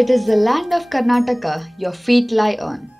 It is the land of Karnataka your feet lie on.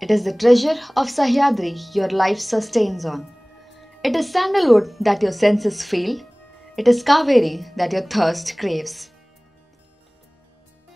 It is the treasure of Sahyadri your life sustains on. It is sandalwood that your senses feel. It is Kaveri that your thirst craves.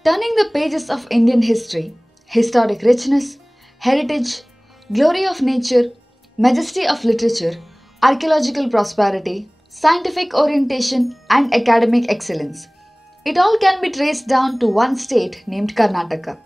Turning the pages of Indian history, historic richness, heritage, glory of nature, majesty of literature, archaeological prosperity, scientific orientation, and academic excellence. It all can be traced down to one state named Karnataka.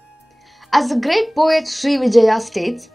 As the great poet Sri Vijaya states,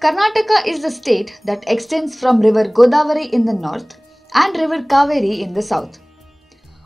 Karnataka is the state that extends from river Godavari in the north and river Kaveri in the south.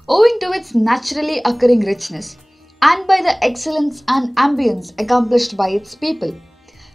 Owing to its naturally occurring richness and by the excellence and ambience accomplished by its people,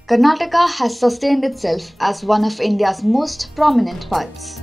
Karnataka has sustained itself as one of India's most prominent parts.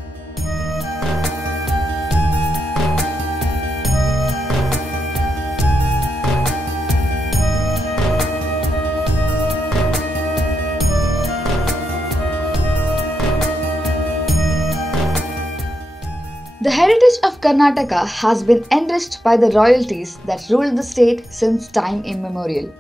Karnataka has been enriched by the royalties that ruled the state since time immemorial.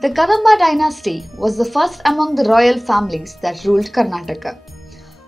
The Kadamba dynasty was the first among the royal families that ruled Karnataka.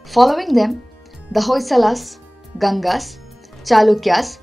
Following them, the Hoysalas, Gangas, Chalukyas,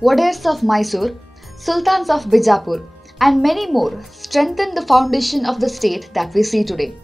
Wadairs of Mysore, Sultans of Bijapur, and many more strengthened the foundation of the state that we see today.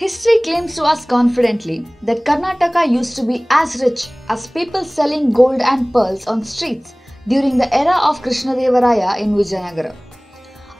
History claims to us confidently that Karnataka used to be as rich as people selling gold and pearls on streets during the era of Krishnadevaraya in Vijayanagara.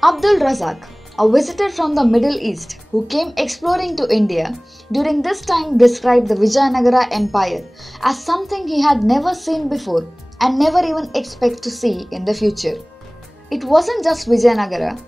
Abdul Razak, a visitor from the Middle East who came exploring to India during this time described the Vijayanagara Empire as something he had never seen before and never even expect to see in the future. It wasn't just Vijayanagara.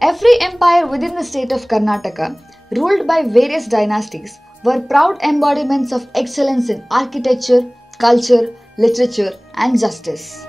Every empire within the state of Karnataka ruled by various dynasties, were proud embodiments of excellence in architecture, culture, literature, and justice.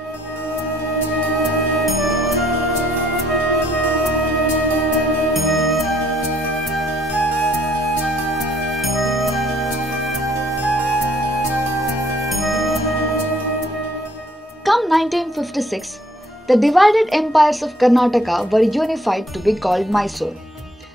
Come 1956, the divided empires of Karnataka were unified to be called Mysore.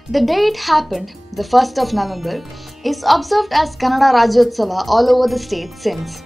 The day it happened, the 1st of November, is observed as Kannada Rajyotsava all over the state since.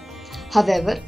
However,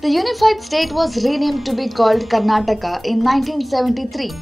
the unified state was renamed to be called Karnataka in 1973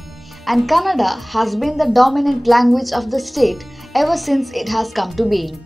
and Kannada has been the dominant language of the state ever since it has come to being.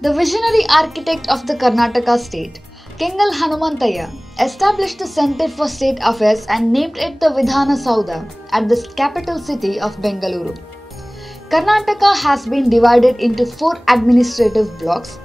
The visionary architect of the Karnataka state, Kengal Hanumanthaiah, established the Center for State Affairs and named it the Vidhana Saudha at the capital city of Bengaluru. Karnataka has been divided into four administrative blocks,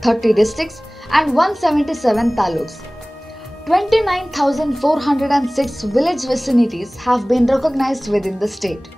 30 districts, and 177 taluks. 29,406 village vicinities have been recognized within the state.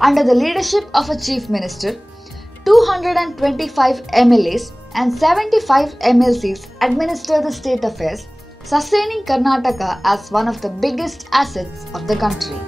Under the leadership of a chief minister, 225 MLAs and 75 MLCs administer the state affairs, sustaining Karnataka as one of the biggest assets of the country.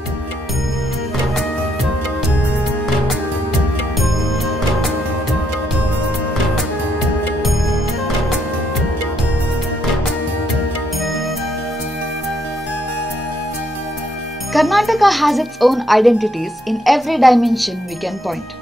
Karnataka has its own identities in every dimension we can point.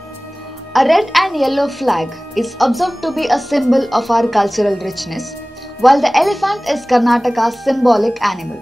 A red and yellow flag is observed to be a symbol of our cultural richness, while the elephant is Karnataka's symbolic animal.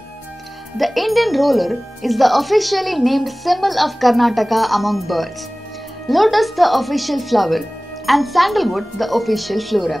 The Indian roller is the officially named symbol of Karnataka among birds, lotus the official flower, and sandalwood the official flora.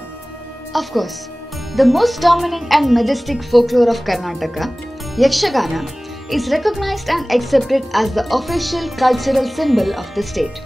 Of course, the most dominant and majestic folklore of Karnataka, Yakshagana, is recognized and accepted as the official cultural symbol of the state.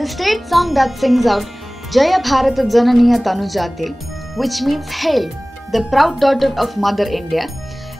The state song that sings out Jaya Bharata Jananiya Tanujate, which means Hail, the proud daughter of Mother India,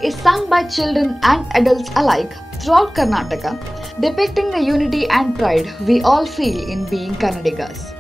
is sung by children and adults alike throughout Karnataka, depicting the unity and pride we all feel in being Kannadigas.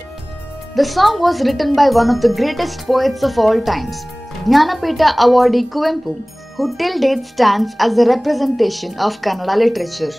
The song was written by one of the greatest poets of all times, Jnanapita awardee Kuvempu, who till date stands as a representation of Kannada literature.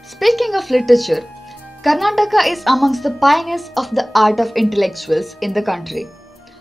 Speaking of literature, Karnataka is amongst the pioneers of the art of intellectuals in the country.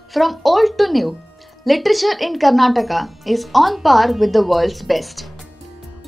From old to new, literature in Karnataka is on par with the world's best.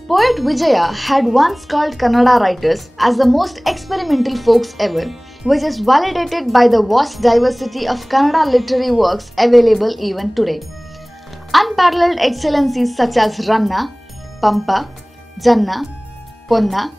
Poet Vijaya had once called Kannada writers as the most experimental folks ever, which is validated by the vast diversity of Kannada literary works available even today. Unparalleled excellencies such as Ranna, Pampa, Janna, Ponna,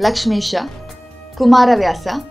Lakshmisha, Kumaravyasa,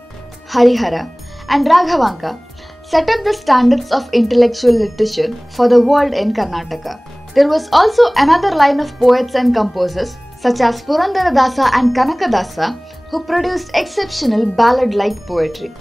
Harihara, and Raghavanka set up the standards of intellectual literature for the world in Karnataka. There was also another line of poets and composers such as Purandaradasa and Kanakadasa who produced exceptional ballad-like poetry.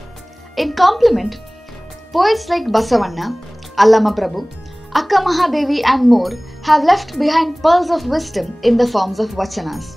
In complement, poets like Basavanna, Allama Prabhu, Akka Mahadevi and more have left behind pearls of wisdom in the forms of vachanas.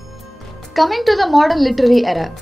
Coming to the modern literary era,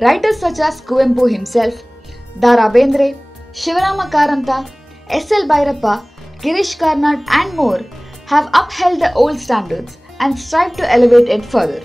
writers such as Kuvempu himself, Dara Bendre, Shivarama Karanta, S.L. Bhairappa, Girish Karnad and more have upheld the old standards and strive to elevate it further.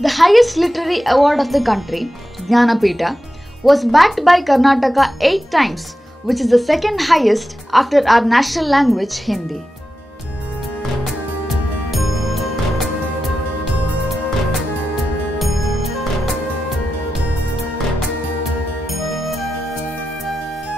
The highest literary award of the country, Jnanapita, was backed by Karnataka 8 times, which is the second highest after our national language Hindi.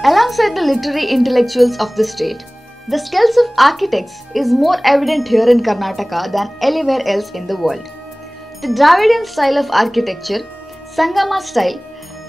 Alongside the literary intellectuals of the state, the skills of architects is more evident here in Karnataka than anywhere else in the world. The Dravidian style of architecture, Sangama style,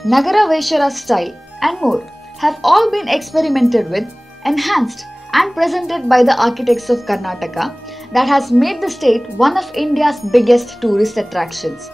Nagara Vaishara style, and more have all been experimented with, enhanced, and presented by the architects of Karnataka that has made the state one of India's biggest tourist attractions.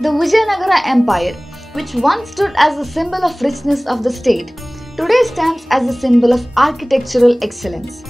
The Vijayanagara Empire, which once stood as a symbol of richness of the state, today stands as a symbol of architectural excellence.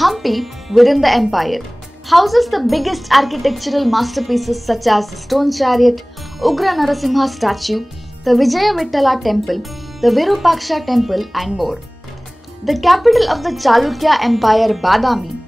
Hampi, within the empire, houses the biggest architectural masterpieces such as the stone chariot, Ugra Narasimha statue, the Vijaya Vittala temple, the Virupaksha temple and more. The capital of the Chalukya Empire Badami,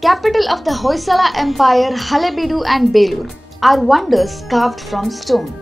capital of the Hoysala Empire Halebidu and Belur are wonders carved from stone.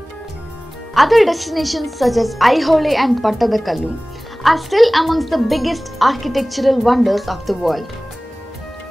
Other destinations such as Aihole and Pattadakallu are still amongst the biggest architectural wonders of the world.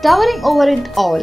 Towering over it all,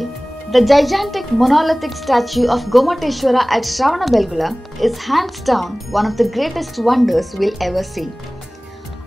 the gigantic monolithic statue of Gomateshwara at Shravanabelgula is hands down one of the greatest wonders we'll ever see.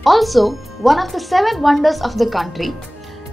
Also, one of the seven wonders of the country,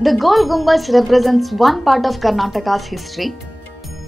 the Gol Gumbaz represents one part of Karnataka's history,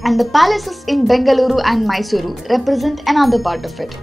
and the palaces in Bengaluru and Mysuru represent another part of it.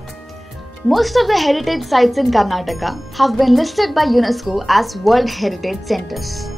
Most of the heritage sites in Karnataka have been listed by UNESCO as World Heritage Centers.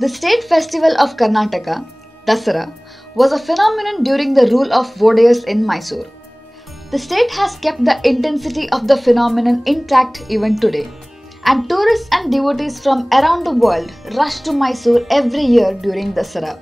The state festival of Karnataka, Dasara, was a phenomenon during the rule of Vodayas in Mysore. The state has kept the intensity of the phenomenon intact even today, and tourists and devotees from around the world rush to Mysore every year during Dasara.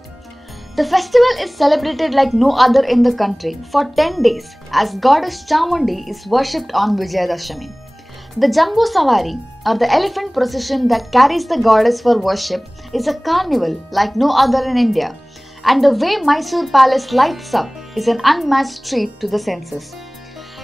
The festival is celebrated like no other in the country for 10 days as goddess Chamundi is worshipped on Vijayadashami. The Jambu Savari, or the elephant procession that carries the goddess for worship, is a carnival like no other in India, and the way Mysore Palace lights up is an unmatched treat to the senses.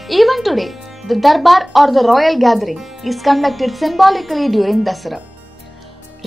Even today, the Darbar or the royal gathering is conducted symbolically during Dasara.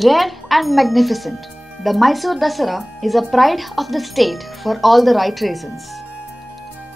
Rare and magnificent, the Mysore Dasara is a pride of the state for all the right reasons.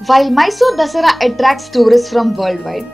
While Mysore Dasara attracts tourists from worldwide,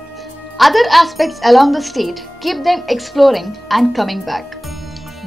other aspects along the state keep them exploring and coming back.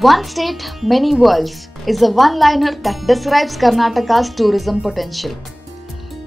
One state, many worlds is a one liner that describes Karnataka's tourism potential.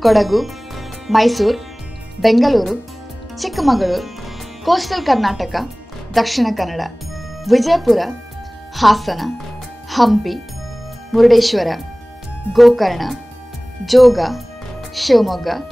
Kodagu, Mysore, Bengaluru, Chikmagalur, Coastal Karnataka, Dakshina Kannada, Vijayapura, Hasana, Hampi, Murdeshwara, Gokarna, Joga, Shivamogga.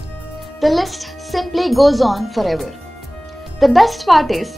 The list simply goes on forever. The best part is,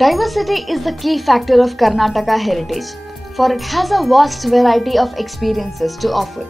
diversity is the key factor of Karnataka heritage, for it has a vast variety of experiences to offer,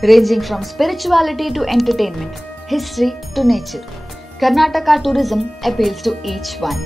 ranging from spirituality to entertainment, history to nature. Karnataka tourism appeals to each one.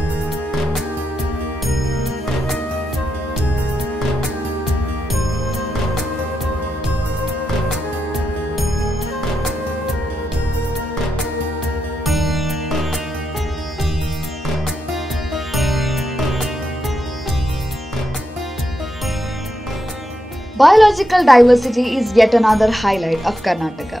Biological diversity is yet another highlight of Karnataka.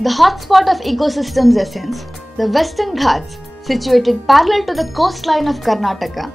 The hotspot of ecosystem's essence, the Western Ghats, situated parallel to the coastline of Karnataka,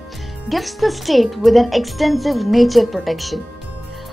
gives the state with an extensive nature protection.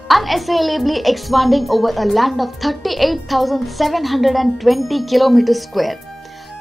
Unassailably expanding over a land of 38,720 km square,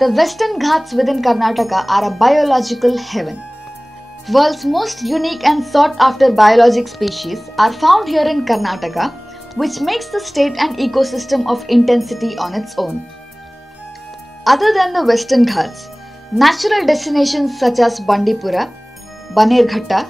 the Western Ghats within Karnataka are a biological heaven. World's most unique and sought after biologic species are found here in Karnataka, which makes the state an ecosystem of intensity on its own. Other than the Western Ghats, natural destinations such as Bandipura, Bannerghatta,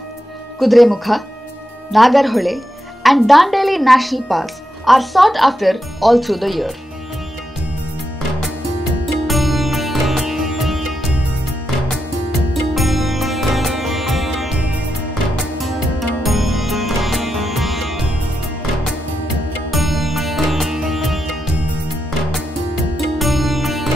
Kudremukha, Nagarhole, and Dandeli National Parks are sought after all through the year.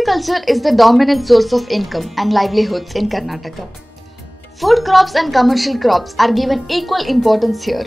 Agriculture is the dominant source of income and livelihoods in Karnataka. Food crops and commercial crops are given equal importance here,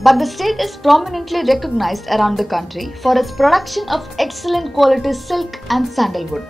but the state is prominently recognized around the country for its production of excellent quality silk and sandalwood.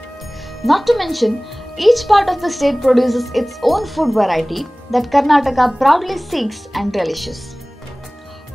Not to mention, each part of the state produces its own food variety that Karnataka proudly seeks and relishes.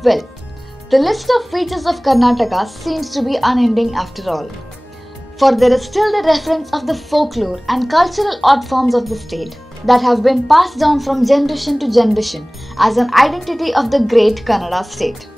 Well, the list of features of Karnataka seems to be unending after all. For there is still the reference of the folklore and cultural art forms of the state that have been passed down from generation to generation as an identity of the great Kannada state.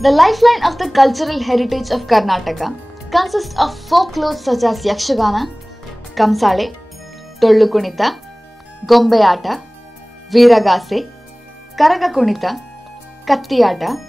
The lifeline of the cultural heritage of Karnataka consists of folklore such as Yakshagana, Kamsale, Dollu Kunita, Gombeata, Veeragase, Karaga Kunita, Kattiyata,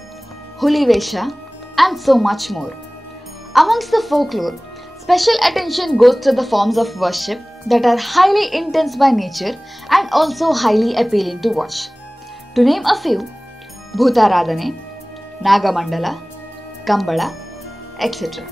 Hulivesha, and so much more. Amongst the folklore, special attention goes to the forms of worship that are highly intense by nature and also highly appealing to watch. To name a few, Bhutaradhane, Nagamandala, Kambala, etc.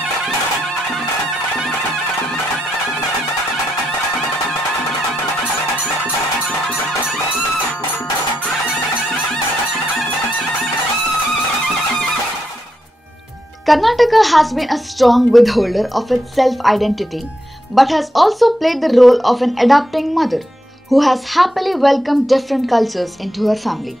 Karnataka has been a strong withholder of its self identity, but has also played the role of an adopting mother who has happily welcomed different cultures into her family.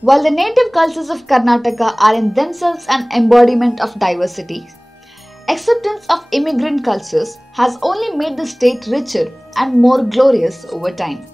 While the native cultures of Karnataka are in themselves an embodiment of diversity, acceptance of immigrant cultures has only made the state richer and more glorious over time.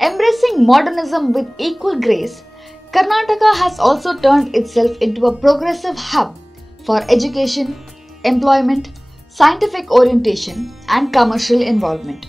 Embracing modernism with equal grace, Karnataka has also turned itself into a progressive hub for education, employment, scientific orientation, and commercial involvement.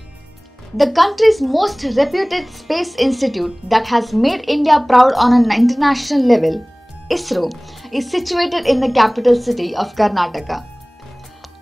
The country's most reputed space institute that has made India proud on an international level, ISRO, is situated in the capital city of Karnataka.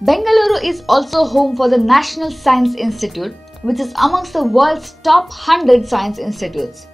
Bengaluru is also home for the National Science Institute, which is amongst the world's top 100 science institutes.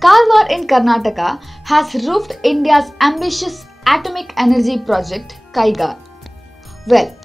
Karwar in Karnataka has roofed India's ambitious atomic energy project Kaiga. Well,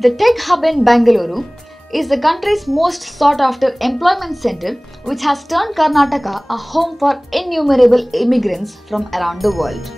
the tech hub in Bangalore is the country's most sought after employment center which has turned Karnataka a home for innumerable immigrants from around the world.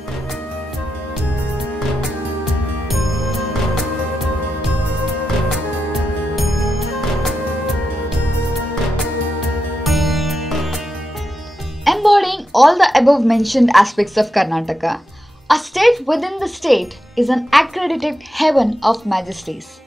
Embodying all the above mentioned aspects of Karnataka, a state within the state is an accredited heaven of majesties.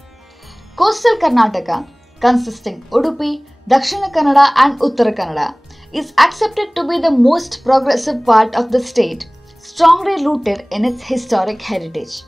Coastal Karnataka, consisting of Udupi, Dakshina Kannada and Uttara Kannada, is accepted to be the most progressive part of the state, strongly rooted in its historic heritage.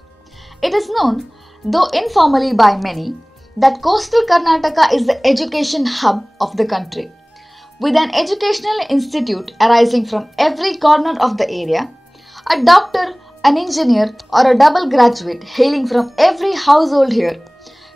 It is known, though informally by many, that coastal Karnataka is the education hub of the country. With an educational institute arising from every corner of the area, a doctor, an engineer, or a double graduate hailing from every household here,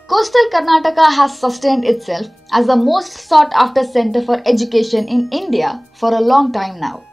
Coastal Karnataka has sustained itself as the most sought after center for education in India for a long time now.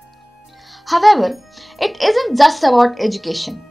However, it isn't just about education.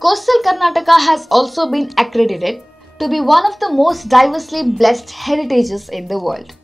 Coastal Karnataka has also been accredited to be one of the most diversely blessed heritages in the world.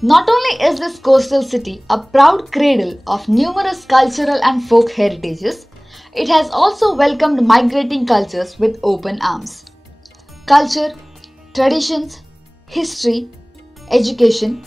Not only is this coastal city a proud cradle of numerous cultural and folk heritages, it has also welcomed migrating cultures with open arms. Culture, traditions, history, education,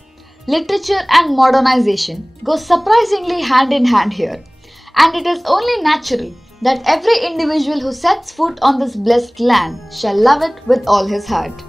literature, and modernization go surprisingly hand in hand here, and it is only natural that every individual who sets foot on this blessed land shall love it with all his heart.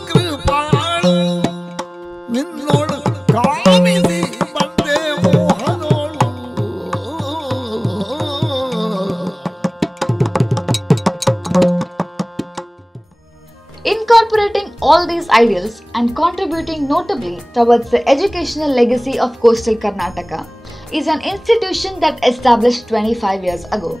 Ideals and contributing notably towards the educational legacy of coastal Karnataka is an institution that established 25 years ago.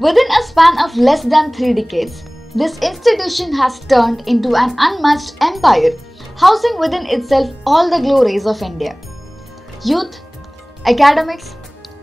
Within a span of less than three decades, this institution has turned into an unmatched empire, housing within itself all the glories of India youth, academics,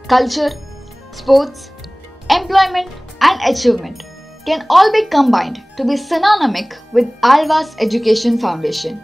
culture, sports, employment, and achievement can all be combined to be synonymic with Alva's Education Foundation.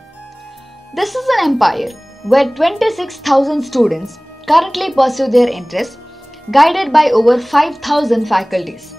This is an empire where 26,000 students currently pursue their interests, guided by over 5,000 faculties.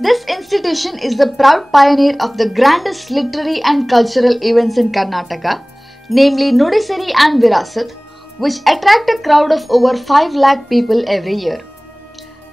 This institution is the proud pioneer of the grandest literary and cultural events in Karnataka, namely Nudisiri and Virasat, which attract a crowd of over 5 lakh people every year.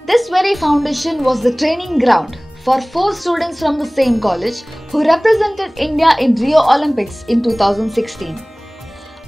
This very foundation was the training ground for four students from the same college who represented India in Rio Olympics in 2016.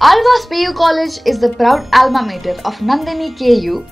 Alva's PU College is the proud alma mater of Nandini KU,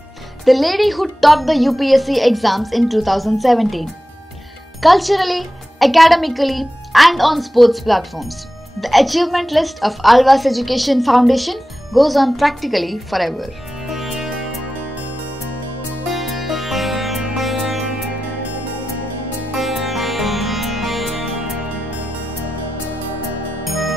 the lady who topped the UPSC exams in 2017. Culturally, academically, and on sports platforms, the achievement list of Alva's Education Foundation goes on practically forever.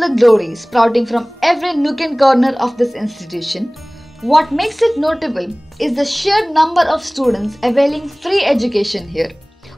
The glories sprouting from every nook and corner of this institution, what makes it notable is the sheer number of students availing free education here,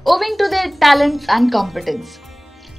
owing to their talents and competence.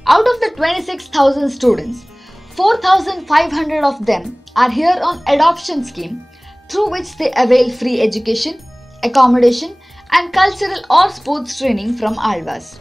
Out of the 26,000 students, 4,500 of them are here on adoption scheme through which they avail free education, accommodation and cultural or sports training from Alvas.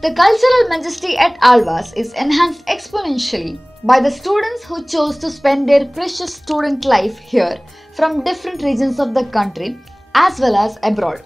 The cultural majesty at Alvas is enhanced exponentially by the students who chose to spend their precious student life here from different regions of the country as well as abroad.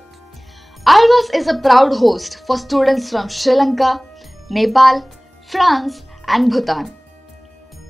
Alvas is a proud host for students from Sri Lanka, Nepal, France, and Bhutan.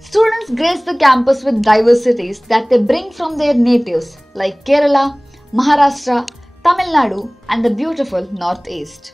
Students grace the campus with diversities that they bring from their natives like Kerala, Maharashtra, Tamil Nadu, and the beautiful Northeast.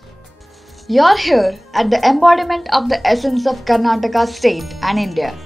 You're here at the embodiment of the essence of Karnataka state and India.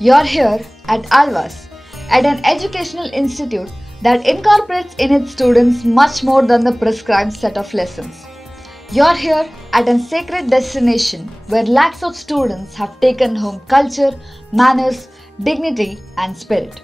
You're here at Alvas, at an educational institute that incorporates in its students much more than the prescribed set of lessons. You're here at a sacred destination where lakhs of students have taken home culture, manners, dignity, and spirit.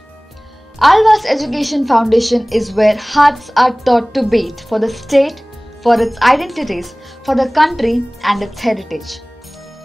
Alva's Education Foundation is where hearts are taught to beat for the state, for its identities, for the country, and its heritage.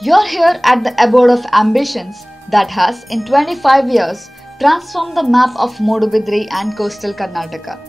You're here at the abode of ambitions that has, in 25 years, transformed the map of Modubidri and coastal Karnataka.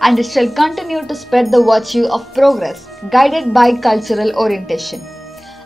And it shall continue to spread the virtue of progress guided by cultural orientation.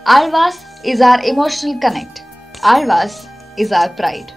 Alvas is our emotional connect. Alvas is our pride.